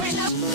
When I